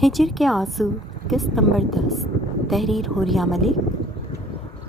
हिजर के आँसू किस्त नंबर दस तहरीर होरिया मलिक?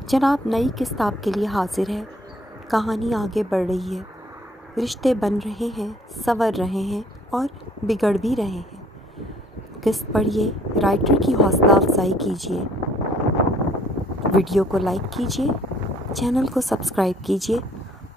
जनाब, नई किस्त आपके लिए हाजिर है? कहानी आगे बढ़ रही है। रिश्ते बन रहे हैं, संवर रहे हैं और बिगड़ भी रहे हैं। किस्त पढ़िए, राइटर की हौसला अफजाई कीजिए। वीडियो को लाइक कीजिए, चैनल को सब्सक्राइब कीजिए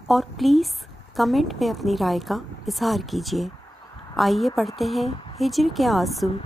और प्लीज़ कमेंट में अपनी राय का इजहार कीजिए। आइए पढ़ते हैं हिजर के आँसू